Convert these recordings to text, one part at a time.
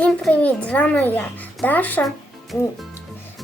Всім привіт! З вами я, Даша.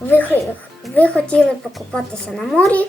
Ви, ви хотіли покупатися на морі?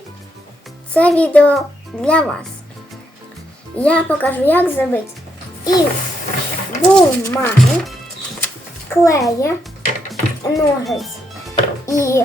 Це відео для вас. Я покажу, як зробити із бумаги, клея, ножиць і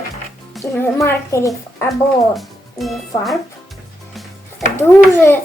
маркерів або фарб. Дуже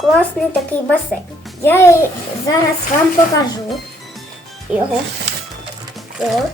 класний такий басейн. Я зараз вам покажу його. От.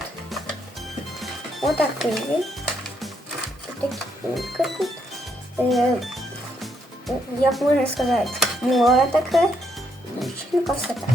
Отакий він. Такий тут. Е, як можна сказати, море таке. Дівчинка все так.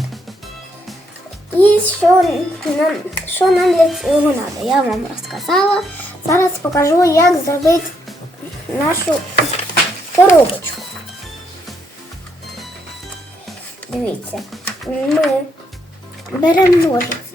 І що нам, що нам для цього треба? Я вам розказала. Зараз покажу, як зробити нашу коробочку. Дивіться, ми беремо ножиці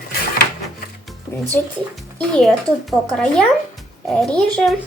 Ножиці і тут по краям е, ріжемо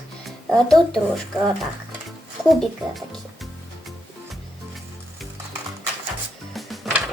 е, тут трошки отак. Кубики такі.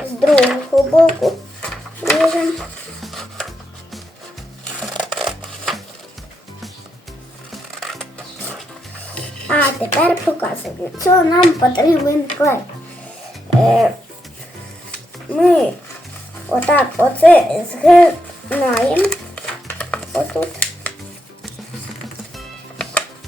З другого боку ріжемо. А тепер показую. Цього нам потрібен клей. Е, ми отак оце згинаємо отут.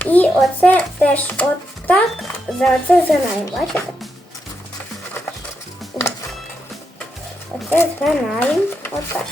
І оце теж отак за оце згинаємо, бачите? Оце згинаємо отак.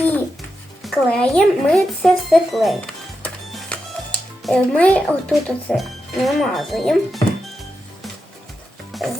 І клеєм ми це все клеїмо. Е, Ми отут оце намазуємо,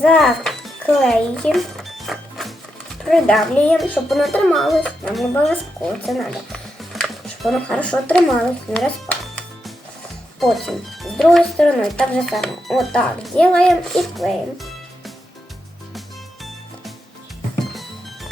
заклеюємо, придавлюємо, щоб воно трималось. Нам обов'язково це треба. Щоб воно хорошо трималось, не розпало. Потім з другої сторони так же само. Отак делаємо і клеїмо.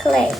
Клеїмо.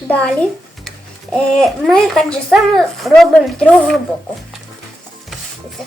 Далі е, ми так же само робимо другого боку.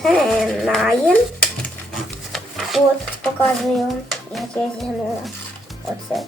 Згинаємо. От, показую як я згинула. Оце.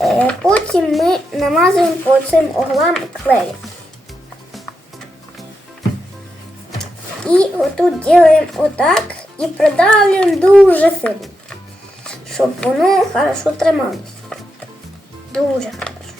Е, потім ми намазуємо по цим углам клеєм. І отут робимо отак і придавлюємо дуже сильно, щоб воно хорошо трималось. Дуже хорошо.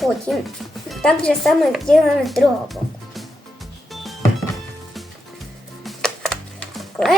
Потім так же само робимо з другого боку.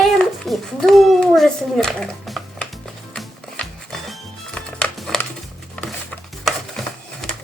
Клеїмо і дуже сильно клеїмо.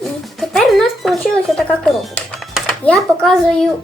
І тепер у нас вийшла така коробочка. Я показую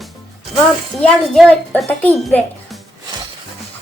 вам, як зробити отакий берег.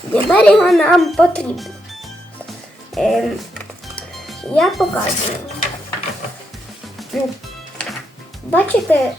Для берега нам потрібно. Ем, я показую. Бачите,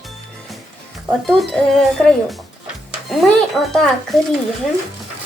отут е, краюк. Ми отак ріжемо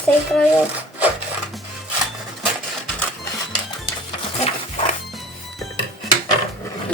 цей краюк.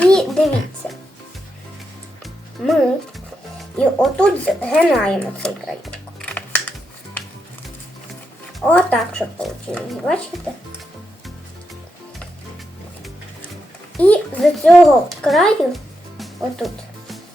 І дивіться. Ми і отут згинаємо цей краюк. Отак, щоб вийшло, бачите? І з цього краю, отут,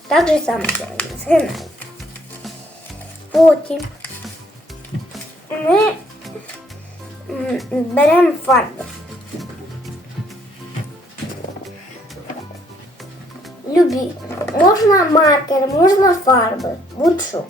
так же робимо, згинаємо. Потім ми беремо фарбу. Любі. Можна маркер, можна фарби, будь-що.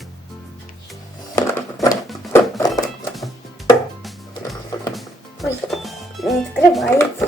Ой, не відкривається.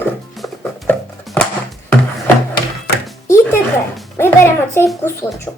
І тепер ми беремо цей кусочок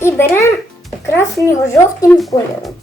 і беремо красимо його жовтим кольором.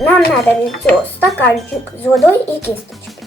Нам треба для цього стаканчик з водою і кісточки.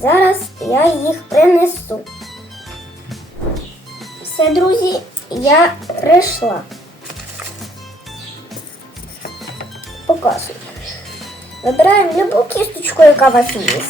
Зараз я їх принесу. Все, друзі, я прийшла. Показую. Вибираємо любу кісточку, яка у вас є.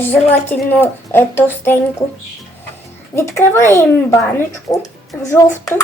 Желательно е, товстеньку. Відкриваємо баночку жовту.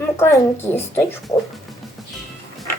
То макаємо кісточку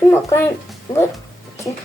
і макаємо в ці.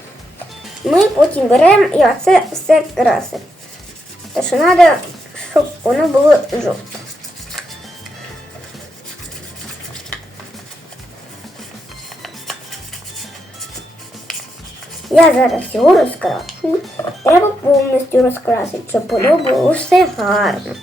Ми потім беремо і оце все красимо. Те, що треба, щоб воно було жовте. Я зараз його розкрашу. Треба повністю розкрасити, щоб воно було все гарно.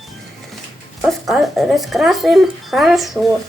Розкрасуємо хорошо,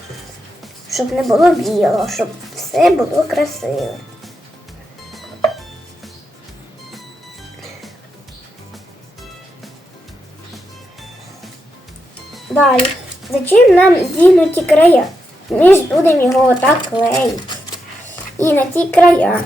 щоб не було білого, щоб все було красиве. Далі. Зачем нам зігнуті края? Ми ж будемо його отак клеїти. І на ті края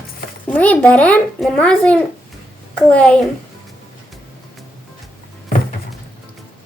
ми беремо, намазуємо клеєм.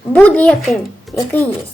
Будь-яким, який є.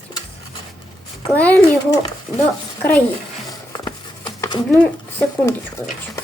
Клеїмо його до країв. Одну секундочку зачекайте.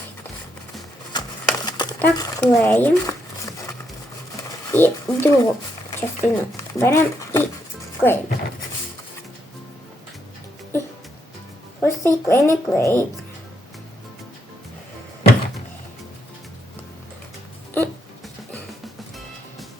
Так клеїмо. І другу частину беремо і клеїмо. Ось цей клей не клеїться.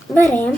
Беремо,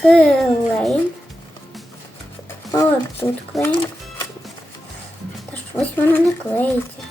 клеїмо, тут клеїмо. Та ж ось воно не клеїться.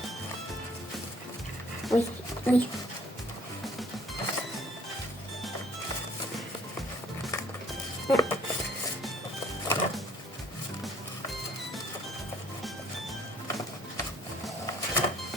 Ой, ой.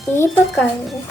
І показую.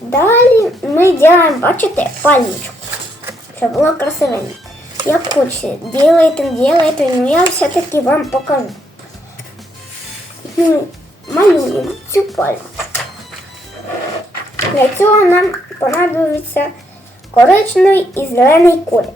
Далі ми робимо, бачите, пальничку, щоб було красивенько. Як хочете, делайте, делайте, но я все-таки вам покажу. Ми малюємо цю пальничку. Для цього нам понадобиться коричневий і зелений колір.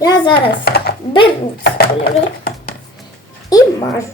Я зараз беру ці кольори і мажу.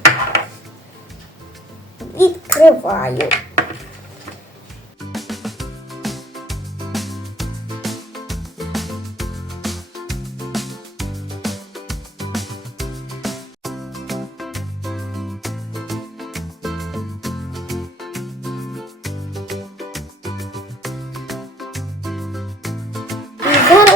Відкриваю.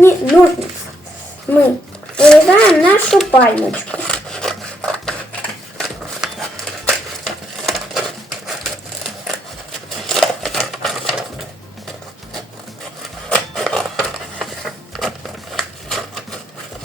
Потрібні ножниці. Ми вирізаємо нашу пальмочку.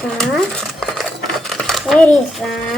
Так. Вирізаємо.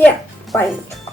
Получиться пальмочка.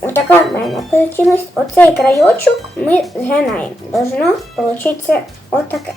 Вот в мене получилась. Оцей краєчок ми згинаємо. Должно получиться отаке.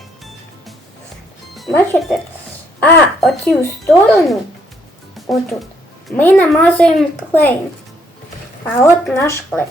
Бачите? А оцю сторону, отут, ми намазуємо клеєм. А от наш клей.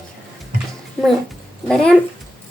Ми беремо,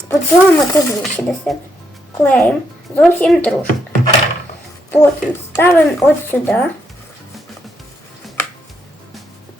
поцілуємо це ближче до себе. Клеїмо зовсім трошки. Потім ставимо от сюди.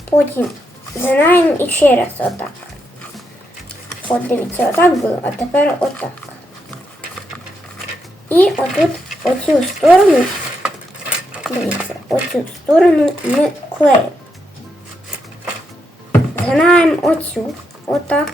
Потім згинаємо і ще раз отак. От дивіться, отак було, а тепер отак. І отут оцю сторону, дивіться, оцю сторону ми клеїмо. Згинаємо оцю, отак.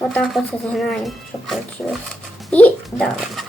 Отак оце згинаємо, щоб вийшло. І далі.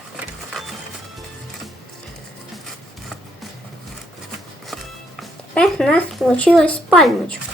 Тепер у нас получилась пальмочка.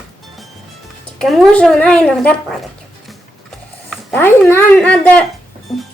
Тільки може вона іноді падати. Далі нам треба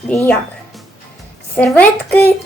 як? Серветки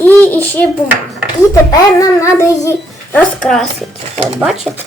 і ще бумага. І тепер нам треба її розкрасити. От бачите?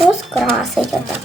Розкрасити отак.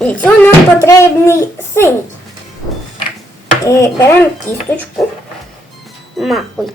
Для цього нам потрібний синій. Е, Беремо кісточку. Макуй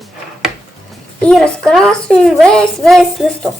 і розкрасуємо весь весь листок.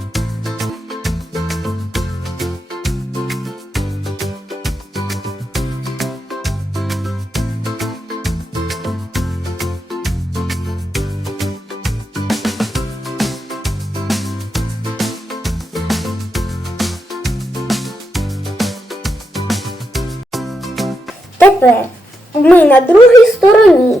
Ми на другій стороні.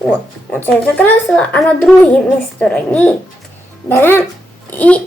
От, оце я закреслила, а на другій стороні беремо і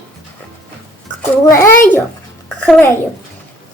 клею, клею.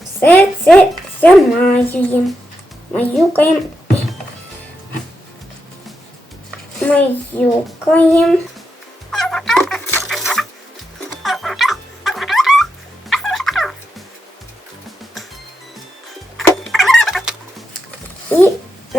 Все це замазуємо. Маюкаємо. Маюкаємо.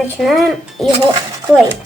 Починаємо його клеїти.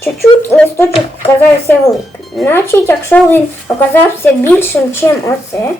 Чуть-чуть листочок оказався великим. Значить, якщо він оказався більшим, ніж оце,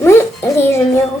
ми ріжемо його.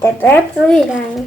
Тепер провіряємо.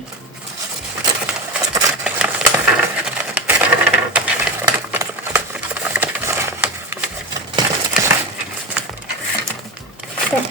Так.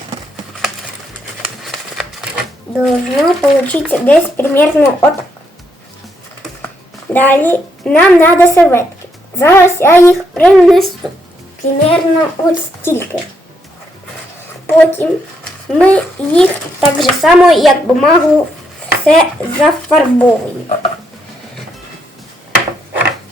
Должно десь примерно отак. Далі нам треба серветки. Зараз я їх принесу. Примерно от стільки. Потім ми їх так же само, як бумагу, все зафарбовуємо.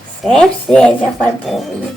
Все все зафарбовуємо.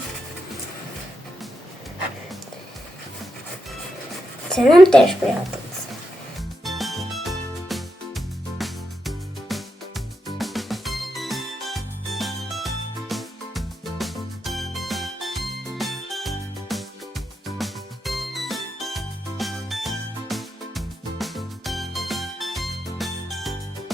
Це нам теж пригодиться.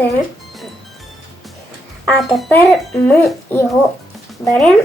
Все. А тепер ми його беремо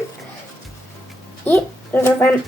і рвемо.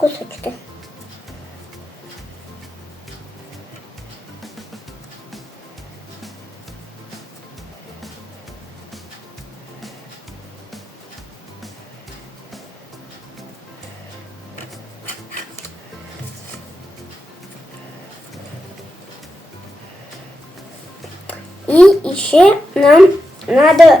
І ще нам треба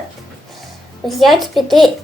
взяти піти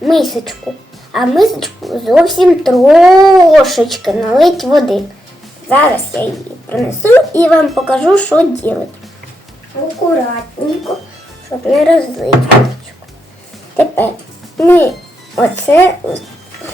мисочку. А мисочку зовсім трошечки налить води. Зараз я її принесу і вам покажу, що робити. Акуратненько, щоб не розлити водичку. Тепер ми оце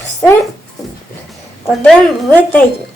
все кладемо в тарілку.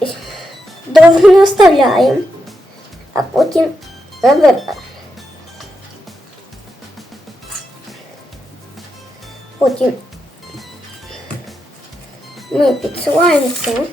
Довго не оставляємо а потім забираємо. Потім ми підсуваємо це.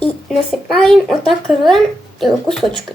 І насипаємо отак рвем кусочки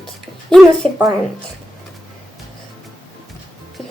і насипаємо.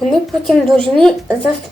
Вони потім повинні заснути.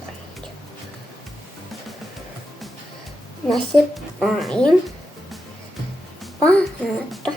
Насипаємо багато.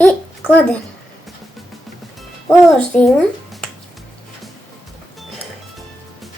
І кладемо. Положили.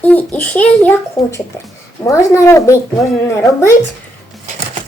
І ще як хочете. Можна робити, можна не робити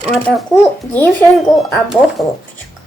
отаку дівчинку або хлопчика.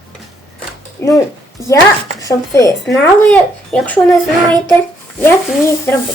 Ну, я, щоб ви знали, якщо не знаєте, як її зробити.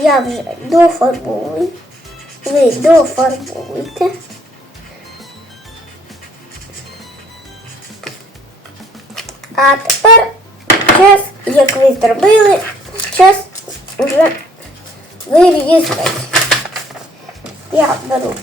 Я вже дофарбую. Ви дофарбуйте. А тепер час як ви зробили, час вже вирізати. Я беру,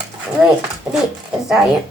вирізаю.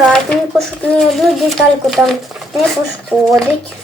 Акуратненько, щоб ні одну детальку там не пошкодить.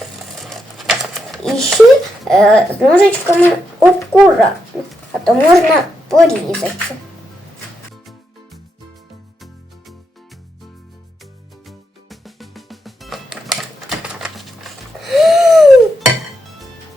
І ще е, з ножичками акуратно, а то можна порізатися.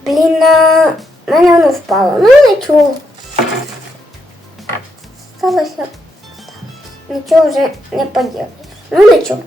Блін, на мене воно впало. Ну нічого. Сталося. Нічого вже не поділиш. Ну нічого.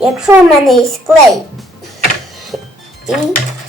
Якщо в мене є клей,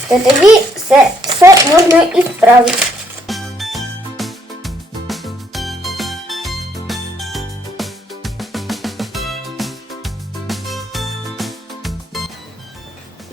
то тоді все, все можна і справити.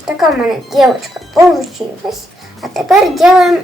Така в мене дівчинка получилась. А тепер делаем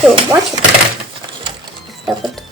круг. Бачите? Як отут.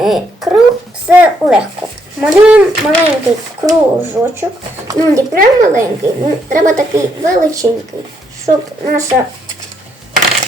Е, Круг все легко. Малюємо маленький кружочок. Ну, не прям маленький, ну, треба такий величенький, щоб наша,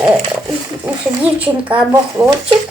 е, наша дівчинка або хлопчик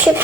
щоб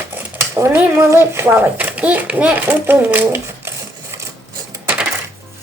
вони могли плавати і не утонули.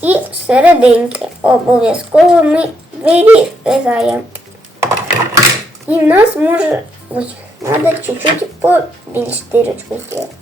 І серединки обов'язково ми вирізаємо. І в нас може ой, треба чуть-чуть побільш дирочку зробити.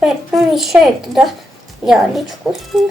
Тепер поміщаю туди лялечку свою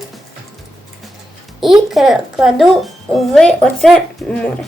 і кра- кладу в оце море.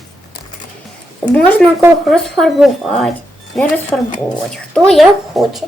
Можна кого розфарбувати, не розфарбовувати, хто як хоче.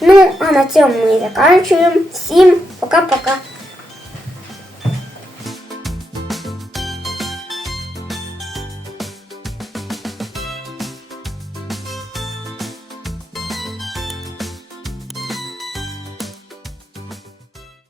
Ну, а на цьому ми закінчуємо. Всім пока-пока.